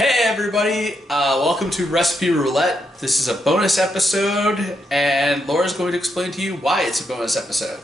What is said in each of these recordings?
Hey everybody, uh, welcome to Recipe Roulette. This is a bonus episode and Laura's going to explain to you why it's a bonus episode.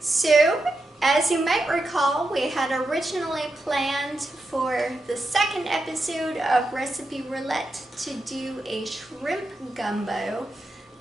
So, as you might recall, we had originally planned for the second episode of Recipe Roulette to do a shrimp gumbo.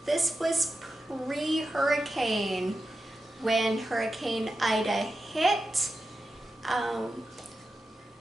This was pre-hurricane when Hurricane Ida hit. Um,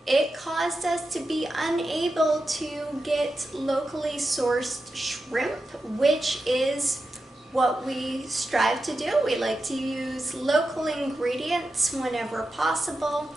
it caused us to be unable to get locally sourced shrimp, which is what we strive to do. We like to use local ingredients whenever possible,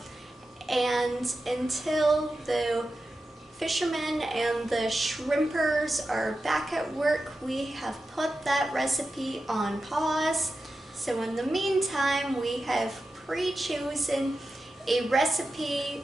and until the fishermen and the shrimpers are back at work, we have put that recipe on pause. So in the meantime, we have pre-chosen a recipe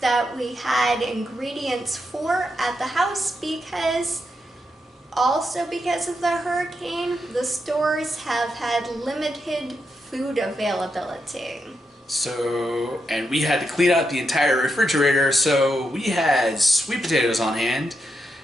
that we had ingredients for at the house because also because of the hurricane, the stores have had limited food availability. So, and we had to clean out the entire refrigerator, so we had sweet potatoes on hand,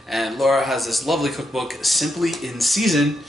and Laura has this lovely cookbook, Simply in Season,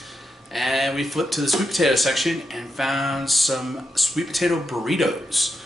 and we flipped to the sweet potato section and found some sweet potato burritos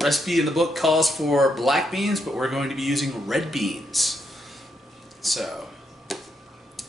recipe in the book calls for black beans, but we're going to be using red beans. So,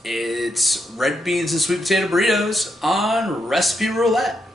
it's red beans and sweet potato burritos on Recipe Roulette.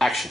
Action.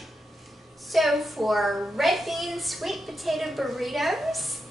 So for red beans sweet potato burritos,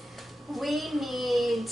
we need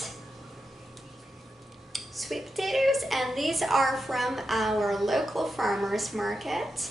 sweet potatoes and these are from our local farmer's market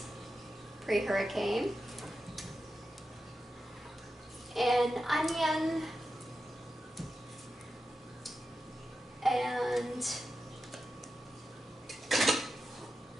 pre-hurricane. An onion and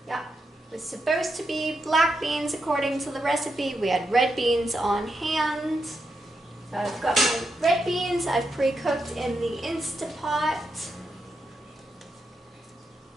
yeah, it was supposed to be black beans according to the recipe. We had red beans on hand. So I've got my red beans I've pre-cooked in the Instapot.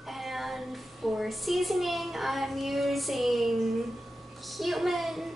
And for seasoning, I'm using cumin,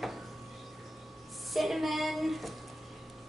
cinnamon,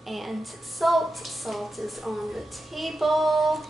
and salt. Salt is on the table.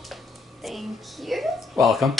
Thank you. Welcome.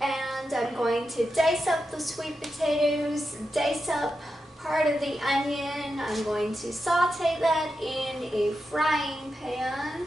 And I'm going to dice up the sweet potatoes, dice up part of the onion. I'm going to saute that in a frying pan.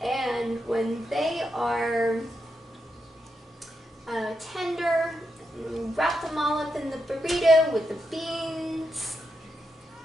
And when they are uh, tender, wrap them all up in the burrito with the beans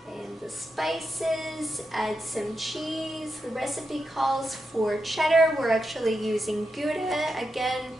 and the spices, add some cheese. The recipe calls for cheddar. We're actually using Gouda. Again,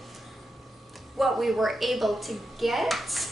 what we were able to get.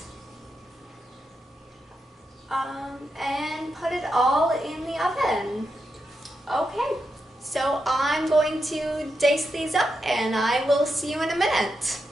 Um, and put it all in the oven. Okay, so I'm going to dice these up and I will see you in a minute.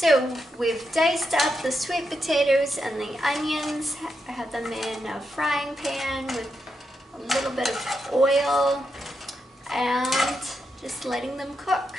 So we've diced up the sweet potatoes and the onions. I have them in a frying pan with a little bit of oil and just letting them cook.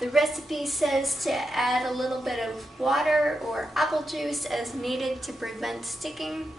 The recipe says to add a little bit of water or apple juice as needed to prevent sticking.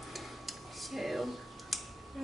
So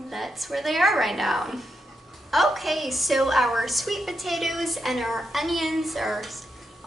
that's where they are right now. Okay, so our sweet potatoes and our onions are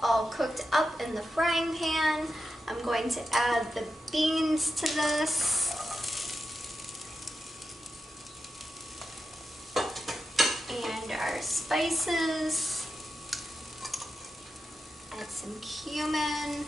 all cooked up in the frying pan. I'm going to add the beans to this. And our spices. Add some cumin.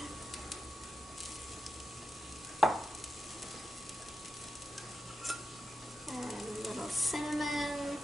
And a little cinnamon.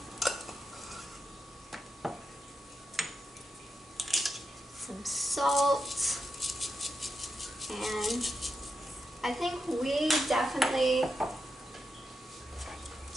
Some salt, and I think we definitely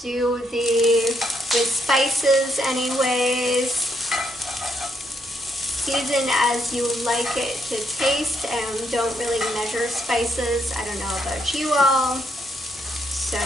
do the, the spices anyways. Season as you like it to taste and don't really measure spices. I don't know about you all. So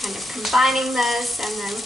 kind of combining this and then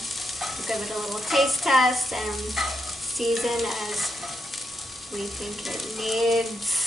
give it a little taste test and season as we think it needs.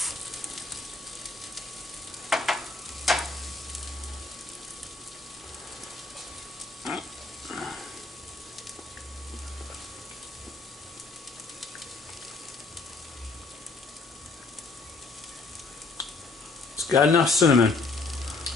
got enough cinnamon.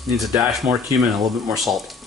Needs a dash more cumin and a little bit more salt.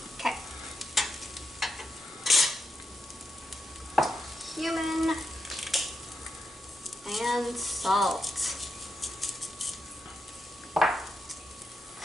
And salt.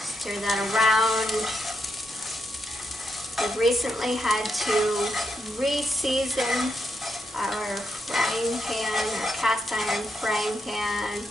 Stir that around. We recently had to re-season our frying pan, our cast iron frying pan.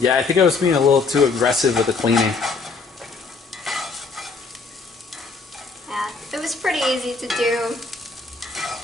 Yeah, I think I was being a little too aggressive with the cleaning. Yeah, it was pretty easy to do.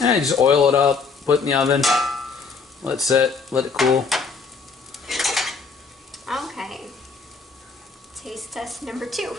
Yeah, just oil it up, put it in the oven, let it sit, let it cool. Okay. Taste test number two.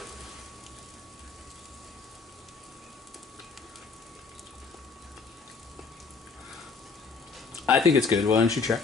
I think it's good. Why don't you check?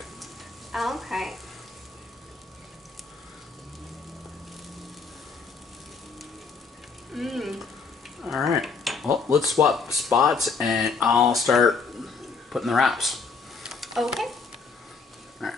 Okay. Mmm. All right. Well, let's swap spots, and I'll start putting the wraps. Okay. All right.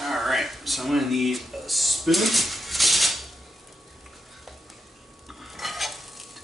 All right. So I'm gonna need a spoon. Take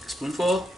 a spoonful.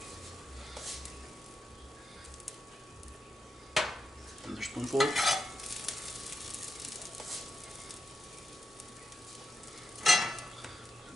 Another spoonful.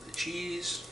The cheese.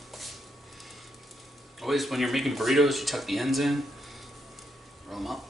Always, when you're making burritos, you tuck the ends in, roll them up.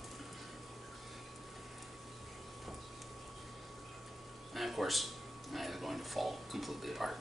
And of course, now they're going to fall completely apart.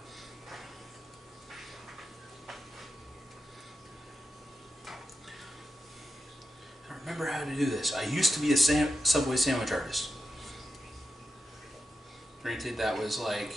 I remember how to do this. I used to be a sam- Subway sandwich artist. Granted, that was like.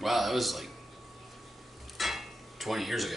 Wow, that was like 20 years ago.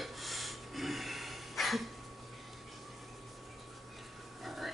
All right.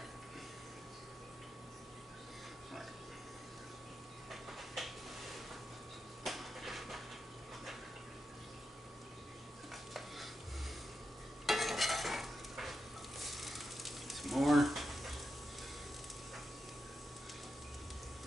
All right. Some more.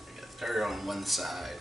I got started on one side.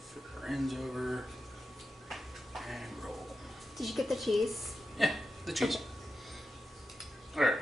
Flip our ends over and roll. Did you get the cheese? Yeah, the cheese. Alright,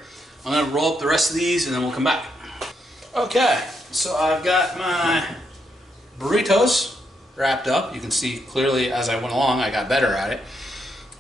I'm gonna roll up the rest of these and then we'll come back. Okay, so I've got my burritos wrapped up. You can see clearly as I went along, I got better at it.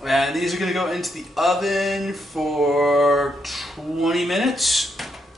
And these are gonna go into the oven for 20 minutes.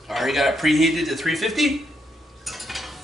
I already got it preheated to 350.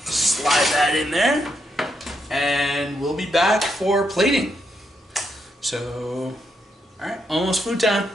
Slide that in there. And we'll be back for plating. So, alright, almost food time.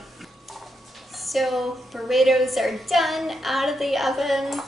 So burritos are done out of the oven.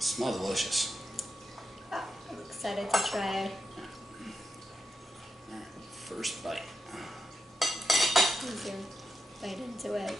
Smell delicious. Oh, I'm excited to try it. First bite. Easier bite into it.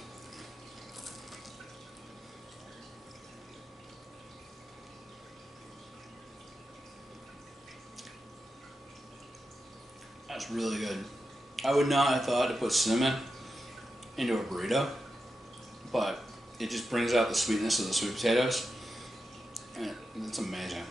That's really good. I would not have thought to put cinnamon into a burrito, but it just brings out the sweetness of the sweet potatoes. And it's amazing.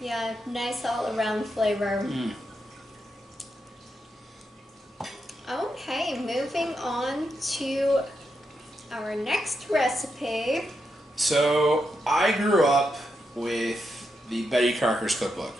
Yeah, nice all around flavor. Mm. Okay, moving on to our next recipe. So I grew up with the Betty Crockers cookbook.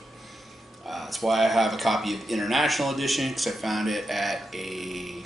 Uh, that's why I have a copy of International Edition because I found it at a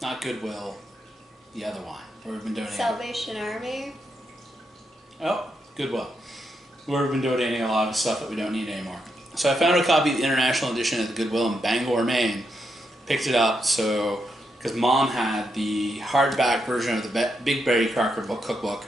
not Goodwill, the other one where we've been donating. Salvation Army. Oh, Goodwill. Where we've been donating a lot of stuff that we don't need anymore. So I found a copy of the International Edition at the Goodwill in Bangor, Maine. Picked it up so because mom had the hardback version of the Big Betty Crocker book cookbook.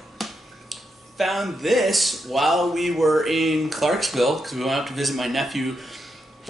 Found this while we were in Clarksville because we went up to visit my nephew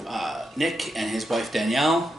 uh, Nick and his wife Danielle.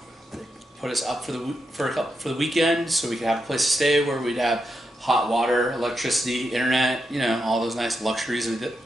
Put us up for the for a couple, for the weekend so we could have a place to stay where we'd have hot water, electricity, internet, you know, all those nice luxuries that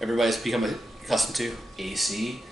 everybody's become accustomed to. AC.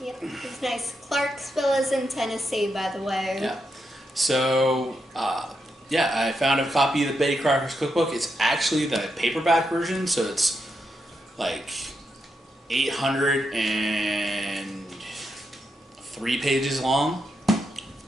Yep, it's nice. Clarksville is in Tennessee, by the way. Yeah. So, uh, yeah, I found a copy of the Betty Crocker's cookbook. It's actually the paperback version, so it's like 803 pages long.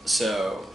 So,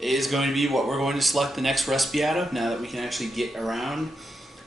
it is going to be what we're going to select the next recipe out of now that we can actually get around.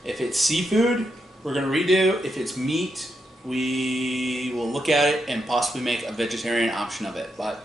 If it's seafood, we're going to redo. If it's meat, we will look at it and possibly make a vegetarian option of it. But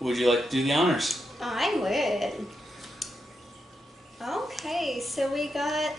would you like to do the honors? I would. Okay, so we got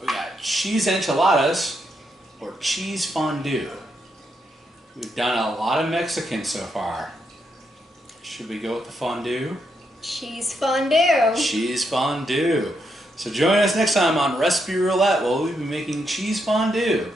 We got cheese enchiladas or cheese fondue. We've done a lot of Mexican so far. Should we go with the fondue? cheese fondue. Cheese fondue. So join us next time on Recipe Roulette where we'll be making cheese fondue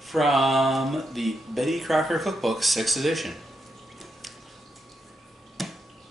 from the Betty Crocker Cookbook 6th edition.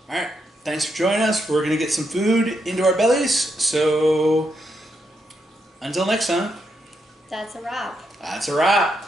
Alright, thanks for joining us. We're going to get some food into our bellies. So until next time, That's a wrap. that's a wrap.